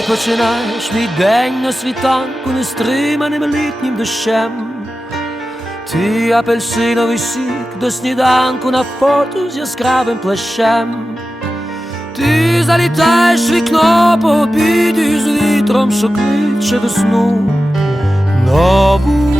розпочинаєш мій день на світанку нестриманим літнім дощем. Ти апельсиновий сік до сніданку на фото з яскравим плащем. Ти залітаєш вікно по обіді з вітром, що кличе весну. Нову,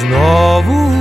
знову.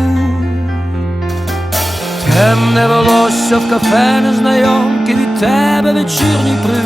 Темне волосся в кафе незнайомки від тебе вечірній привіт.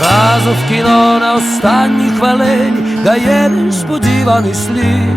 Фразу в кіно на останній хвилині дає несподіваний слід.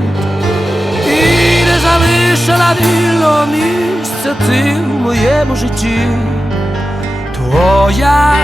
І не залишила вільного місця ти в моєму житті. Твоя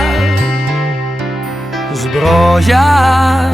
зброя.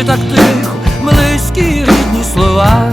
Чути так тихо близькі рідні слова.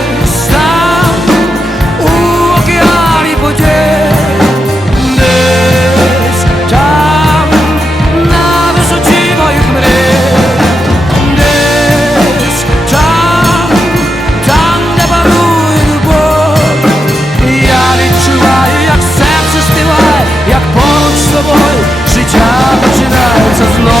Знову.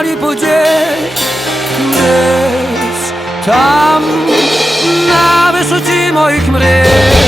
Океані подій, там на висоті моїх мрій.